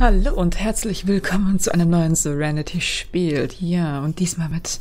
Hallo und herzlich willkommen zu einem neuen Serenity-Spiel. Ja, und diesmal mit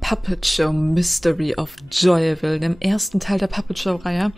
Puppet Show Mystery of Joyville, dem ersten Teil der Puppet Show-Reihe.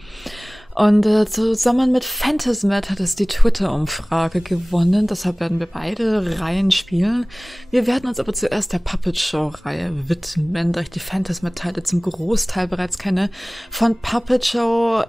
Und äh, zusammen mit Phantasmat hat es die Twitter-Umfrage gewonnen. Deshalb werden wir beide Reihen spielen. Wir werden uns aber zuerst der Puppet Show-Reihe widmen, da ich die Phantasmat-Teile zum Großteil bereits kenne. Von Puppet Show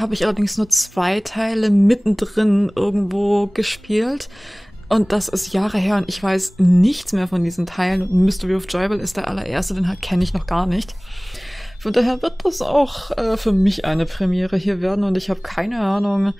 habe ich allerdings nur zwei Teile mittendrin irgendwo gespielt. Und das ist Jahre her und ich weiß nichts mehr von diesen Teilen. Und Mystery of Joyville ist der allererste, den kenne ich noch gar nicht. Von daher wird das auch äh, für mich eine Premiere hier werden und ich habe keine Ahnung,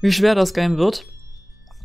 wie schwer das Game wird.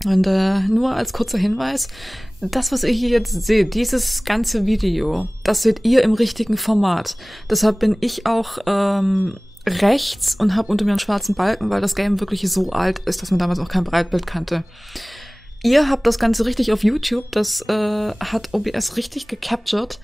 Und äh, nur als kurzer Hinweis, das, was ihr hier jetzt seht, dieses ganze Video, das seht ihr im richtigen Format. Deshalb bin ich auch ähm, rechts und habe unter mir einen schwarzen Balken, weil das Game wirklich so alt ist, dass man damals auch kein Breitbild kannte. Ihr habt das Ganze richtig auf YouTube, das äh, hat OBS richtig gecaptured.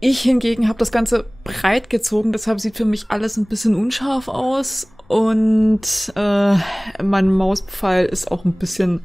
Ich hingegen habe das Ganze breit gezogen, deshalb sieht für mich alles ein bisschen unscharf aus und äh, mein Mauspfeil ist auch ein bisschen,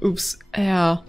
ups, ja,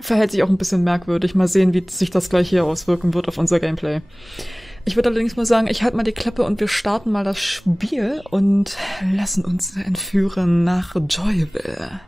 verhält sich auch ein bisschen merkwürdig. Mal sehen, wie sich das gleich hier auswirken wird auf unser Gameplay. Ich würde allerdings mal sagen, ich halte mal die Klappe und wir starten mal das Spiel und lassen uns entführen nach Joyville.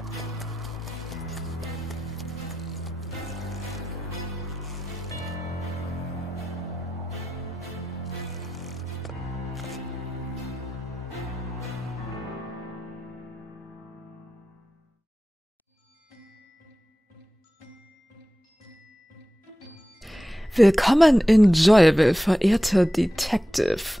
Willkommen in Joyville, verehrter Detective.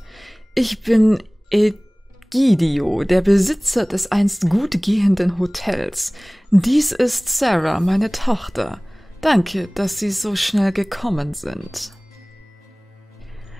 Ich bin Egidio, der Besitzer des einst gut gehenden Hotels. Dies ist Sarah, meine Tochter. Danke, dass Sie so schnell gekommen sind.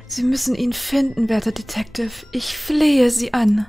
Sie müssen ihn finden, werter Detective. Ich flehe Sie an.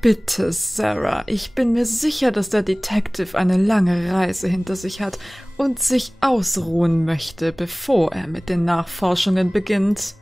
Bitte, Sarah, ich bin mir sicher, dass der Detective eine lange Reise hinter sich hat und sich ausruhen möchte, bevor er mit den Nachforschungen beginnt.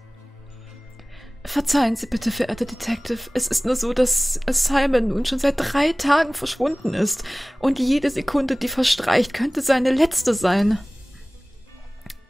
Verzeihen Sie bitte, verehrter Detective, es ist nur so, dass Simon nun schon seit drei Tagen verschwunden ist, und jede Sekunde, die verstreicht, könnte seine letzte sein.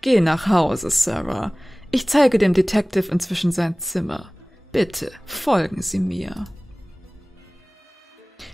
Geh nach Hause, Sarah. Ich zeige dem Detective inzwischen sein Zimmer. Bitte, folgen Sie mir.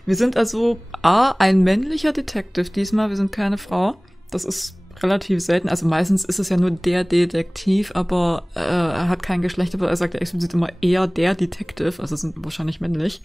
Wir sind also A, ein männlicher Detective diesmal, wir sind keine Frau. Das ist relativ selten. Also meistens ist es ja nur der Detektiv, aber äh, er hat kein Geschlecht, aber er sagt ja explizit immer eher der Detective, also sind wahrscheinlich männlich.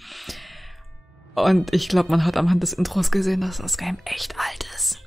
Und ich glaube, man hat am Hand des Intros gesehen, dass das Game echt alt ist.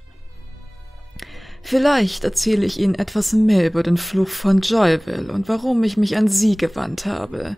Vielleicht erzähle ich Ihnen etwas mehr über den Fluch von Joyville und warum ich mich an Sie gewandt habe.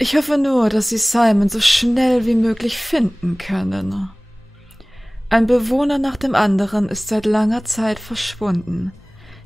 Ich hoffe nur, dass Sie Simon so schnell wie möglich finden können. Ein Bewohner nach dem anderen ist seit langer Zeit verschwunden.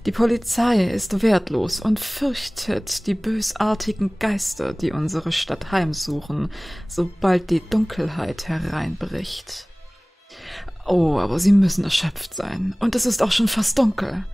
Die Polizei ist wertlos und fürchtet die bösartigen Geister, die unsere Stadt heimsuchen, sobald die Dunkelheit hereinbricht. Oh, aber Sie müssen erschöpft sein, und es ist auch schon fast dunkel.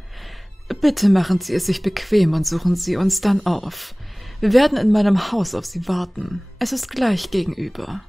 Bitte machen Sie es sich bequem und suchen Sie uns dann auf. Wir werden in meinem Haus auf Sie warten. Es ist gleich gegenüber.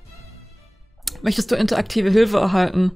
Möchtest du interaktive Hilfe erhalten?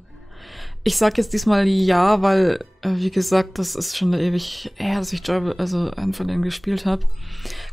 Ich sag jetzt diesmal ja, weil, äh, wie gesagt, das ist schon ewig her, dass ich Joy, also einen von denen gespielt habe.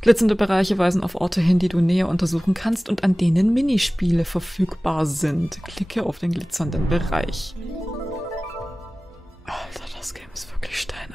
Glitzernde Bereiche weisen auf Orte hin, die du näher untersuchen kannst und an denen Minispiele verfügbar sind. Klicke auf den glitzernden Bereich.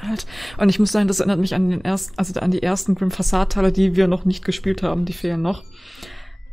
Steinalt. Und ich muss sagen, das erinnert mich an den ersten, also an die ersten Grim Facade-Teile, die wir noch nicht gespielt haben, die fehlen noch.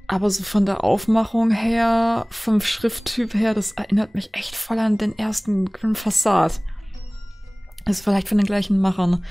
Aber so von der Aufmachung her, vom Schrifttyp her, das erinnert mich echt voll an den ersten Grim Facade. ist vielleicht von den gleichen Machern.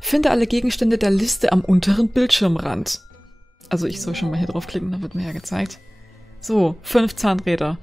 Finde alle Gegenstände der Liste am unteren Bildschirmrand. Also ich soll schon mal hier draufklicken, da wird mir ja gezeigt. So, fünf Zahnräder.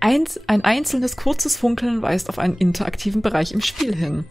Eins, ein einzelnes kurzes Funkeln weist auf einen interaktiven Bereich im Spiel hin.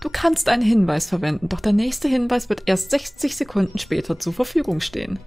Du kannst einen Hinweis verwenden, doch der nächste Hinweis wird erst 60 Sekunden später zur Verfügung stehen.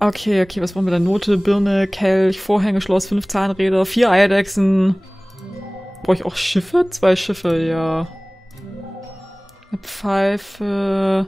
Okay, okay, was brauchen wir da? Note, Birne, Kelch, Vorhängeschloss, fünf Zahnräder, vier Eidechsen. Brauche ich auch Schiffe? Zwei Schiffe, ja. Eine Pfeife.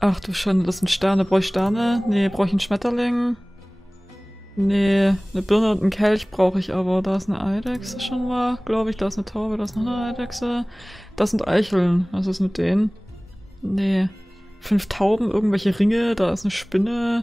Ach du Schande, das sind Sterne. Brauche ich Sterne? Nee, brauche ich einen Schmetterling? Nee, eine Birne und einen Kelch brauche ich aber. Da ist eine Eidechse schon mal, glaube ich. Da ist eine Taube, da ist noch eine Eidechse. Das sind Eicheln. Was ist mit denen? Nee. Fünf Tauben, irgendwelche Ringe, da ist eine Spinne.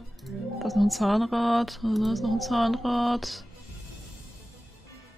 Da ist noch ein Zahnrad. Da ist noch ein Zahnrad.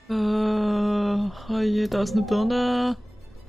Äh, je, da ist eine Birne.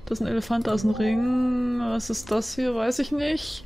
Da ist ein Elefant, da ist ein Ring. Was ist das hier? Weiß ich nicht.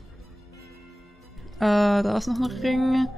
Äh, da ist noch ein Ring.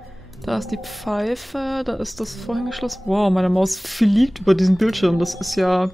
Da ist die Pfeife. Da ist das Vorhängeschloss. Wow, meine Maus fliegt über diesen Bildschirm. Das ist ja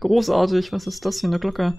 großartig. Was ist das hier? Eine Glocke.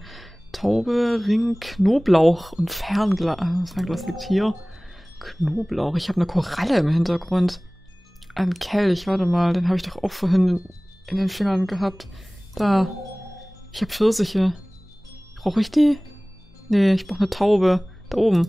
Taube, Ring, Knoblauch und Fernglas. Ah, Fernglas liegt hier. Knoblauch. Ich habe eine Koralle im Hintergrund. Ein Kelch, warte mal, den habe ich doch auch vorhin in den Fingern gehabt. Da. Ich habe Pfirsiche. Brauche ich die? Nee, ich brauche eine Taube. Da oben.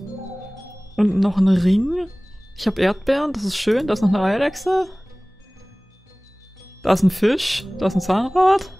Und noch einen Ring. Ich habe Erdbeeren, das ist schön. Da ist noch eine Eidechse. Da ist ein Fisch. Da ist ein Zahnrad.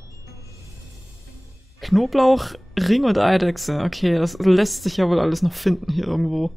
Knoblauch, Ring und Eidechse. Okay, das lässt sich ja wohl alles noch finden hier irgendwo.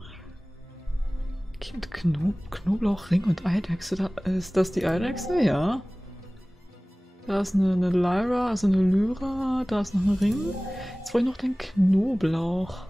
Knob Knoblauch, Ring und Eidechse. Da, ist das die Eidechse? Ja. Da ist eine, eine Lyra, also eine Lyra. Da ist noch ein Ring. Jetzt brauche ich noch den Knoblauch.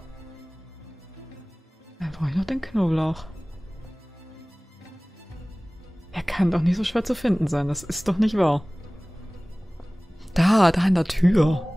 Dann brauche ich noch den Knoblauch. Kann doch nicht so schwer zu finden sein. Das ist doch nicht wahr. Da, da in der Tür.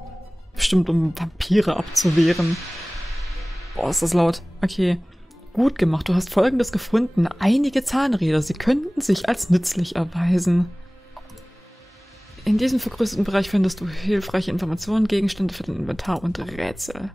Bestimmt um Vampire abzuwehren. Boah, ist das laut. Okay. Gut gemacht. Du hast folgendes gefunden. Einige Zahnräder. Sie könnten sich als nützlich erweisen. In diesem vergrößerten Bereich findest du hilfreiche Informationen, Gegenstände für dein Inventar und Rätsel.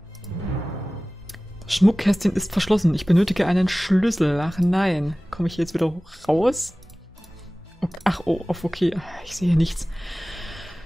Das Schmuckkästchen ist verschlossen. Ich benötige einen Schlüssel. Ach nein. Komme ich jetzt wieder raus? Ach, oh, auf okay. Ich sehe nichts.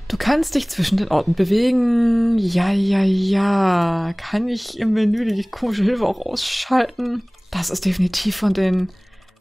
Du kannst dich zwischen den Orten bewegen. Ja, ja, ja. Kann ich im Menü die komische Hilfe auch ausschalten? Das ist definitiv von den,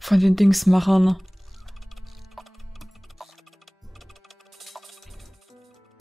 von den Dingsmachern.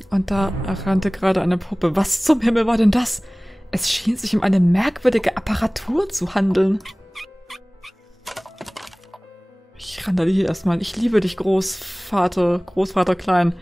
Und da rannte gerade eine Puppe. Was zum Himmel war denn das? Es schien sich um eine merkwürdige Apparatur zu handeln. Ich randaliere erstmal. Ich liebe dich, Großvater, Großvater Klein.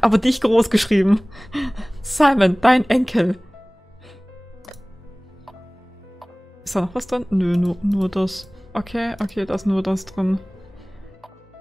Aber dich groß geschrieben. Simon, dein Enkel. Ist da noch was drin? Nö, nur, nur das. Okay, okay, da ist nur das drin.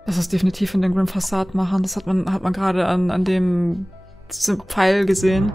Das ist definitiv in den Grim Facade machen. Das hat man, hat man gerade an, an dem Pfeil gesehen.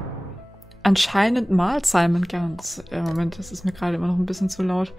Anscheinend malt Simon ganz. Äh, Moment, das ist mir gerade immer noch ein bisschen zu laut.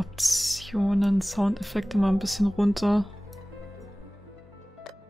Optionen, Soundeffekte mal ein bisschen runter.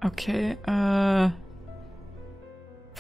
Okay, äh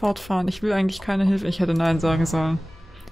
fortfahren. Ich will eigentlich keine Hilfe. Ich hätte Nein sagen sollen.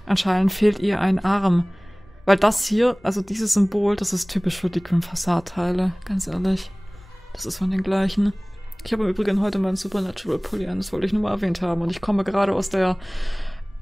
Anscheinend fehlt ihr ein Arm. Weil das hier, also dieses Symbol, das ist typisch für die Grim Facade-Teile, ganz ehrlich. Das ist von den gleichen. Ich habe im Übrigen heute meinen Supernatural Pulli an, das wollte ich nur mal erwähnt haben. Und ich komme gerade aus der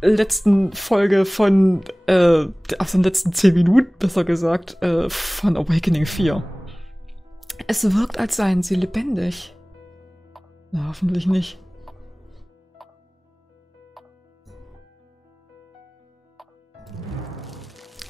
letzten Folge von, äh, aus den letzten 10 Minuten, besser gesagt, äh, von Awakening 4. Es wirkt, als seien sie lebendig. Na, hoffentlich nicht.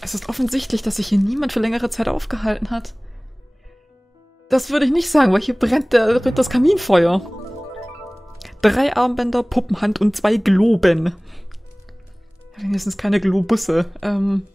Es ist offensichtlich, dass sich hier niemand für längere Zeit aufgehalten hat. Das würde ich nicht sagen, weil hier brennt, der, brennt das Kaminfeuer. Drei Armbänder, Puppenhand und zwei Globen. Wenigstens keine Globusse. Ähm,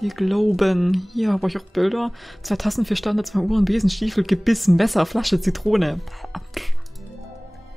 die Globen. Hier habe ich auch Bilder. Zwei Tassen, vier Stande, zwei Uhren, Besen, Stiefel, Gebiss, Messer, Flasche, Zitrone.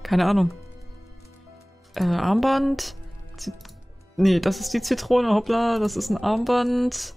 Keine Ahnung. Äh, Armband. Nee, das ist die Zitrone, hoppla, das ist ein Armband.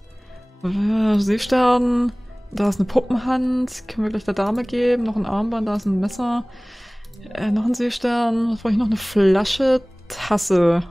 Äh, Seestern. Da ist eine Puppenhand. Können wir gleich der Dame geben. Noch ein Armband, da ist ein Messer. Äh, noch ein Seestern. Was brauche ich noch? Eine Flasche. Tasse.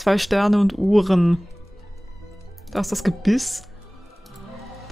Zwei Sterne und Uhren. Da ist das Gebiss.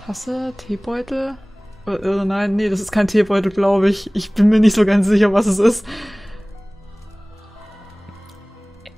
Tasse, Teebeutel. Äh, äh, nein, nee, das ist kein Teebeutel, glaube ich. Ich bin mir nicht so ganz sicher, was es ist.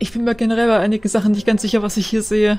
Ich bin mir generell bei einigen Sachen nicht ganz sicher, was ich hier sehe.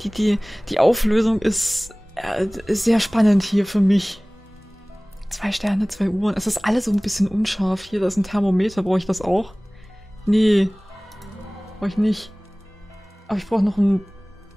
Die, die, die Auflösung ist äh, sehr spannend hier für mich. Zwei Sterne, zwei Uhren. Es ist alles so ein bisschen unscharf. Hier, da ist ein Thermometer. Brauche ich das auch? Nee. Brauche ich nicht. Aber ich brauche noch einen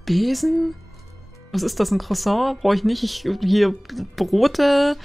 Besen. Was ist das? Ein Croissant? Brauche ich nicht. Ich, hier Brote.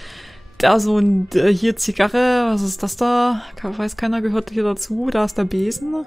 Da so ein... Äh, hier Zigarre. Was ist das da? Weiß keiner, gehört hier dazu. Da ist der Besen.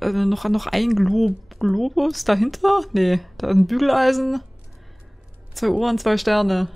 Äh, noch, noch ein Glo Globus dahinter? Nee, da ein Bügeleisen. Zwei Ohren, zwei Sterne.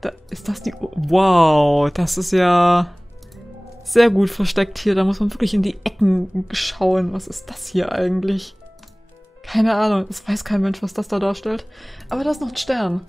Da, ist das die? Wow, das ist ja sehr gut versteckt hier. Da muss man wirklich in die Ecken schauen. Was ist das hier eigentlich? Keine Ahnung, das weiß kein Mensch, was das da darstellt. Aber da ist noch ein Stern.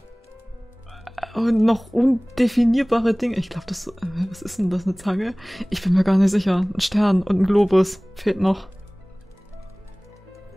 Und noch undefinierbare Dinge. Ich glaube, das... Äh, was ist denn das, eine Zange? Ich bin mir gar nicht sicher. Ein Stern und ein Globus. Fehlt noch.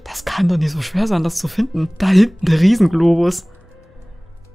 Das kann doch nicht so schwer sein, das zu finden. Da hinten der Riesenglobus.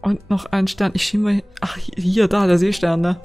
Und noch ein Stern. Ich schiebe mal... Ach, hier, da, der Seestern, ne?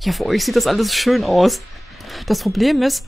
Ja, für euch sieht das alles schön aus. Das Problem ist,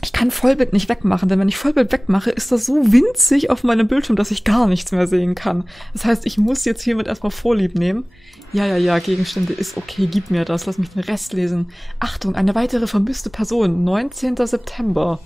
ich kann Vollbild nicht wegmachen, denn wenn ich Vollbild wegmache, ist das so winzig auf meinem Bildschirm, dass ich gar nichts mehr sehen kann. Das heißt, ich muss jetzt hiermit erstmal Vorlieb nehmen. Ja, ja, ja, Gegenstände ist okay, gib mir das, lass mich den Rest lesen. Achtung, eine weitere vermisste Person, 19. September.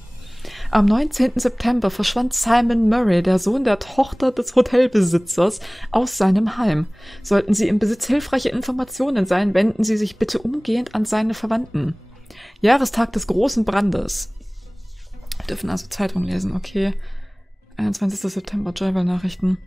Am 19. September verschwand Simon Murray, der Sohn der Tochter des Hotelbesitzers, aus seinem Heim. Sollten Sie im Besitz hilfreicher Informationen sein, wenden Sie sich bitte umgehend an seine Verwandten. Jahrestag des großen Brandes. Wir dürfen also Zeitung lesen, okay. 21. September, Joyville-Nachrichten.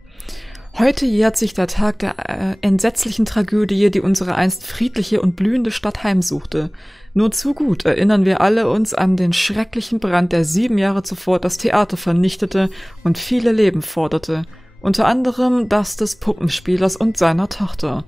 Heute jährt sich der Tag der äh, entsetzlichen Tragödie, die unsere einst friedliche und blühende Stadt heimsuchte. Nur zu gut erinnern wir alle uns an den schrecklichen Brand, der sieben Jahre zuvor das Theater vernichtete und viele Leben forderte. Unter anderem das des Puppenspielers und seiner Tochter.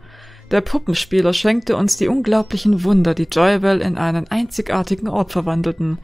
Der Puppenspieler schenkte uns die unglaublichen Wunder, die Joyville in einen einzigartigen Ort verwandelten.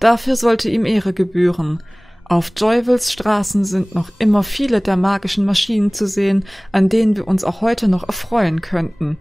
Dafür sollte ihm Ehre gebühren. Auf Joyvilles Straßen sind noch immer viele der magischen Maschinen zu sehen, an denen wir uns auch heute noch erfreuen könnten.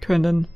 Können.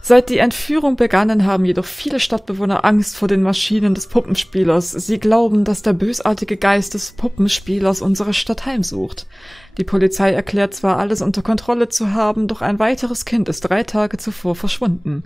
Seit die Entführung begannen, haben jedoch viele Stadtbewohner Angst vor den Maschinen des Puppenspielers. Sie glauben, dass der bösartige Geist des Puppenspielers unsere Stadt heimsucht. Die Polizei erklärt zwar alles unter Kontrolle zu haben, doch ein weiteres Kind ist drei Tage zuvor verschwunden.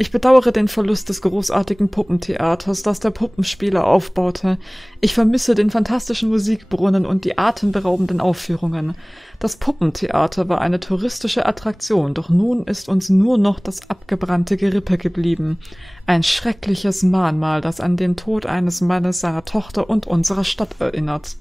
Ich bedauere den Verlust des großartigen Puppentheaters, das der Puppenspieler aufbaute. Ich vermisse den fantastischen Musikbrunnen und die atemberaubenden Aufführungen. Das Puppentheater war eine touristische Attraktion, doch nun ist uns nur noch das abgebrannte Gerippe geblieben. Ein schreckliches Mahnmal, das an den Tod eines Mannes, seiner Tochter und unserer Stadt erinnert.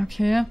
Okay.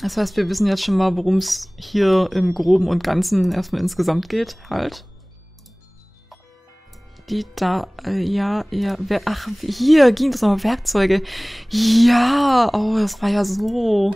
Das heißt, wir wissen jetzt schon mal, worum es hier im Groben und Ganzen erstmal insgesamt geht. Halt die da, äh, ja, ja, wer, ach, hier ging das nochmal Werkzeuge. Ja, oh, das war ja so.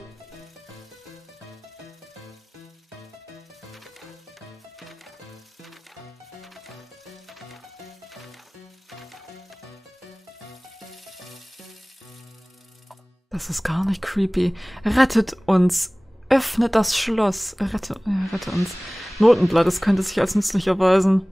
Das ist gar nicht creepy. Rettet uns. Öffnet das Schloss. Rette, äh, rette uns. Notenblatt, das könnte sich als nützlich erweisen.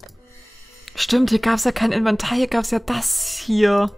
Stimmt, hier gab es ja kein Inventar, hier gab es ja das hier.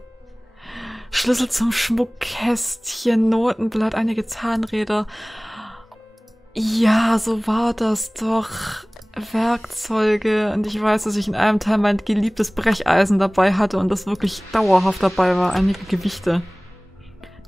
Schlüssel zum Schmuckkästchen, Notenblatt, einige Zahnräder. Ja, so war das doch. Werkzeuge. Und ich weiß, dass ich in einem Teil mein geliebtes Brecheisen dabei hatte und das wirklich dauerhaft dabei war. Einige Gewichte.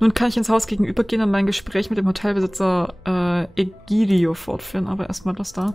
Nun kann ich ins Haus gegenübergehen und mein Gespräch mit dem Hotelbesitzer äh, Egidio fortführen, aber erstmal das da.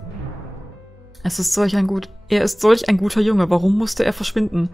Es ist solch ein gut. Er ist solch ein guter Junge. Warum musste er verschwinden?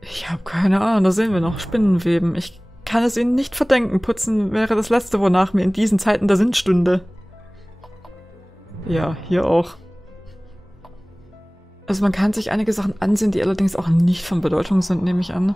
Ich habe keine Ahnung. Da sehen wir noch Spinnenweben. Ich kann es ihnen nicht verdenken. Putzen wäre das Letzte, wonach mir in diesen Zeiten der Sinn stünde. Ja, hier auch. Also man kann sich einige Sachen ansehen, die allerdings auch nicht von Bedeutung sind, nehme ich an.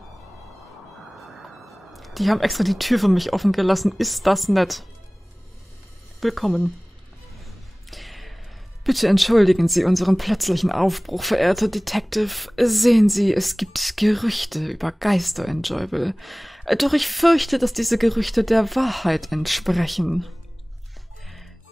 Die haben extra die Tür für mich offen gelassen. Ist das nett? Willkommen. Bitte entschuldigen Sie unseren plötzlichen Aufbruch, verehrter Detective. Sehen Sie, es gibt Gerüchte über Geister in Joyville. Doch ich fürchte, dass diese Gerüchte der Wahrheit entsprechen.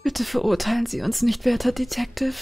Bitte verurteilen Sie uns nicht, werter Detective.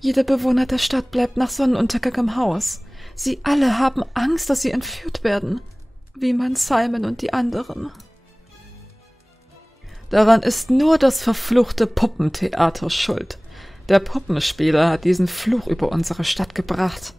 Jeder Bewohner der Stadt bleibt nach Sonnenuntergang im Haus. Sie alle haben Angst, dass sie entführt werden. Wie mein Simon und die anderen. Daran ist nur das verfluchte Puppentheater schuld. Der Puppenspieler hat diesen Fluch über unsere Stadt gebracht.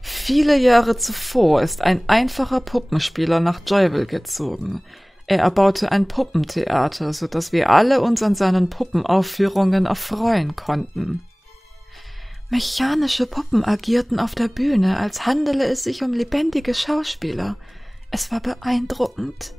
Viele Jahre zuvor ist ein einfacher Puppenspieler nach Joyville gezogen. Er erbaute ein Puppentheater, so dass wir alle uns an seinen Puppenaufführungen erfreuen konnten. Mechanische Puppen agierten auf der Bühne, als handele es sich um lebendige Schauspieler. Es war beeindruckend.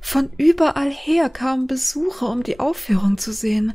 Von überall her kamen Besucher, um die Aufführung zu sehen.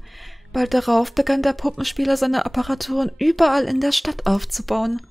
Bald darauf begann der Puppenspieler seine Apparaturen überall in der Stadt aufzubauen.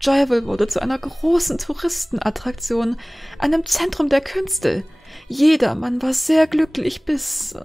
Joyville wurde zu einer großen Touristenattraktion, einem Zentrum der Künste. Jedermann war sehr glücklich bis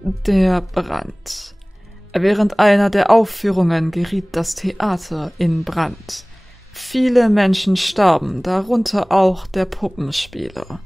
der Brand. Während einer der Aufführungen geriet das Theater in Brand. Viele Menschen starben, darunter auch der Puppenspieler.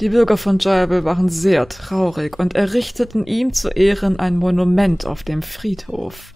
Die Bürger von Joyville waren sehr traurig und errichteten ihm zu Ehren ein Monument auf dem Friedhof.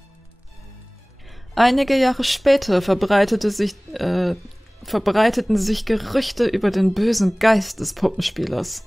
Einige Jahre später verbreitete sich, äh, verbreiteten sich Gerüchte über den bösen Geist des Puppenspielers.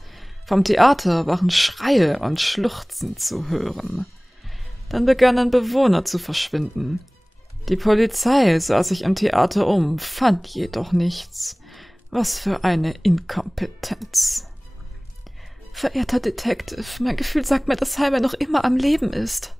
Vom Theater waren Schreie und Schluchzen zu hören. Dann begannen Bewohner zu verschwinden. Die Polizei sah sich im Theater um, fand jedoch nichts. Was für eine Inkompetenz. Verehrter Detective, mein Gefühl sagt mir, dass Heimer noch immer am Leben ist.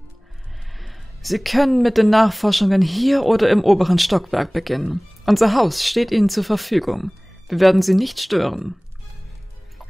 Sie können mit den Nachforschungen hier oder im oberen Stockwerk beginnen. Unser Haus steht Ihnen zur Verfügung. Wir werden Sie nicht stören.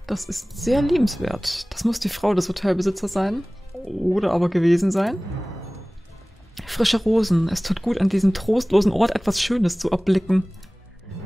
Das ist sehr liebenswert. Das muss die Frau des Hotelbesitzers sein. Oder aber gewesen sein. Frische Rosen. Es tut gut, an diesem trostlosen Ort etwas Schönes zu erblicken.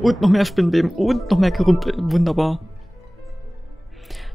Und noch mehr Spinnbeben. Und noch mehr Gerümpel. Wunderbar.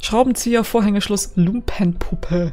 Schraubenzieher, Vorhängeschluss, Lumpenpuppe.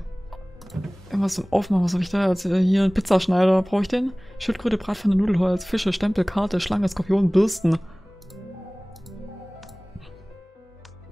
Irgendwas zum Aufmachen, was habe ich da jetzt? Hier ein Pizzaschneider, brauche ich den? Schildkröte, Bratpfanne, Nudelholz, Fische, Stempel, Karte, Schlange, Skorpion, Bürsten.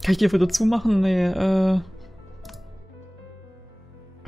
Kann ich die wieder zumachen? Nee, äh...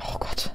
Oh Gott.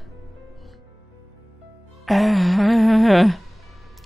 Äh...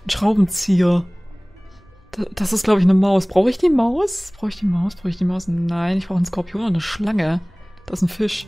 Schraubenzieher. Das ist, glaube ich, eine Maus. Brauche ich die Maus? Brauche ich die Maus? Brauche ich die Maus? Nein, ich brauche einen Skorpion und eine Schlange. Das ist ein Fisch.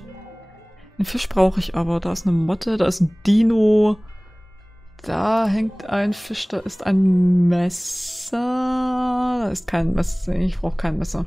Einen Fisch brauche ich aber. Da ist eine Motte, da ist ein Dino. Da hängt ein Fisch, da ist ein Messer. Da ist kein Messer. Ich brauche kein Messer.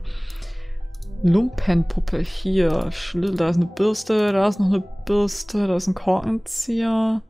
Lumpenpuppe hier. Schlüssel, da ist eine Bürste, da ist noch eine Bürste, da ist ein Korkenzieher.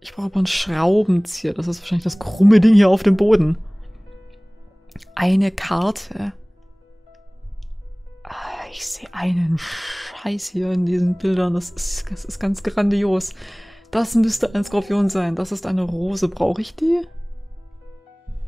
Ich brauche aber einen Schraubenzieher. Das ist wahrscheinlich das krumme Ding hier auf dem Boden. Eine Karte. Ah, ich sehe einen Scheiß hier in diesen Bildern. Das ist, das ist ganz grandios. Das müsste ein Skorpion sein. Das ist eine Rose. Brauche ich die?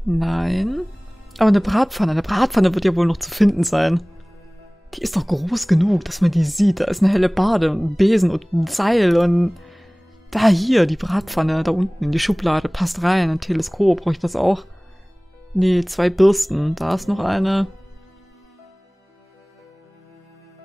Nein. Aber eine Bratpfanne. Eine Bratpfanne wird ja wohl noch zu finden sein. Die ist doch groß genug, dass man die sieht. Da ist eine helle Bade und ein Besen und ein Seil und... Da hier, die Bratpfanne, da unten in die Schublade, passt rein. Ein Teleskop, brauche ich das auch? Nee, zwei Bürsten. Da ist noch eine.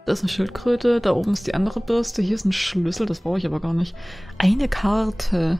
Da ist eine Schildkröte, da oben ist die andere Bürste, hier ist ein Schlüssel, das brauche ich aber gar nicht. Eine Karte.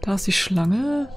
Da ist die Schlange.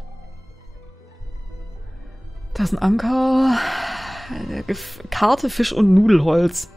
Da ist ein Anker. Karte, Fisch und Nudelholz.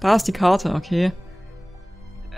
Da ist die Karte, okay.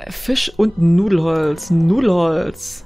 Fisch und Nudelholz. Nudelholz.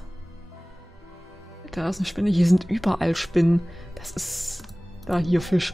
Da ist eine Spinne. Hier sind überall Spinnen. Das ist... Da, hier Fisch.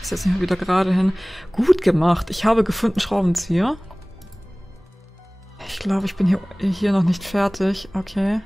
Ich setze mich mal wieder gerade hin. Gut gemacht. Ich habe gefunden Schraubenzieher. Ich glaube, ich bin hier, hier noch nicht fertig. Okay.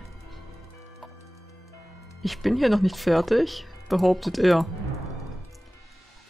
Ich bin hier noch nicht fertig, behauptet er.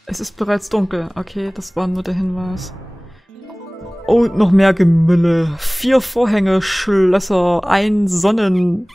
Es ist bereits dunkel. Okay, das war nur der Hinweis. Oh, noch mehr Gemülle. Vier Vorhänge, Schlösser, ein Sonnenschirm,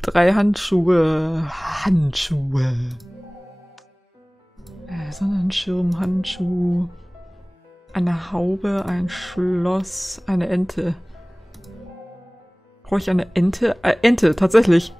drei Handschuhe. Handschuhe. Äh, Sonnenschirm, Handschuh. Eine Haube, ein Schloss, eine Ente. Brauche ich eine Ente? Äh, Ente, tatsächlich.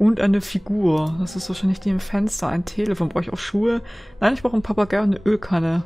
Und eine Figur. Das ist wahrscheinlich die im Fenster. Ein Telefon. Brauche ich auch Schuhe? Nein, ich brauche einen Papagei und eine Ölkanne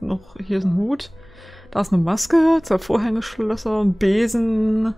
noch, hier ist ein Hut. Da ist eine Maske, zwei Vorhängeschlösser, ein Besen.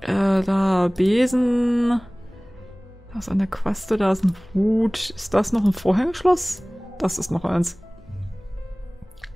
Äh, da Besen. Da ist eine Quaste, da ist ein Hut. Ist das noch ein Vorhängeschloss? Das ist noch eins.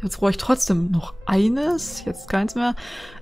Jetzt brauche ich trotzdem noch eines. Jetzt keins mehr.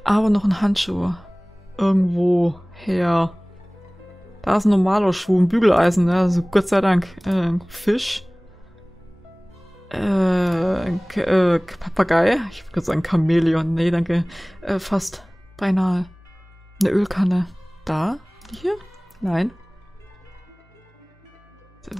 Aber noch ein Handschuh. Irgendwo her. Da ist ein normaler Schuh, ein Bügeleisen, ne? Also Gott sei Dank. Äh, Fisch. Äh, ein äh, Papagei. Ich würde sagen Chamäleon. Nee, danke. Äh, fast. Beinahe. Eine Ölkanne. Da? Hier? Nein.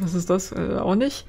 Was ist das? Äh, auch nicht.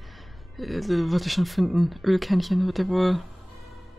Äh, würde ich schon finden. Ölkännchen wird ja wohl...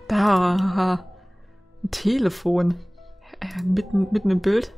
Da. Ein Telefon. Äh, mitten, mitten im Bild.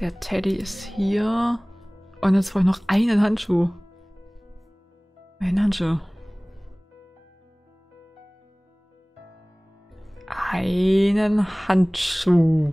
Der Teddy ist hier. Und jetzt brauche ich noch einen Handschuh. Einen Handschuh. einen Handschuh.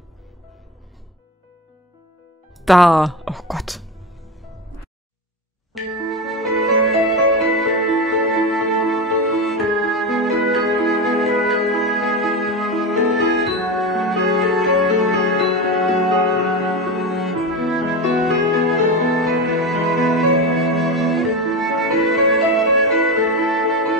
Da. Oh Gott.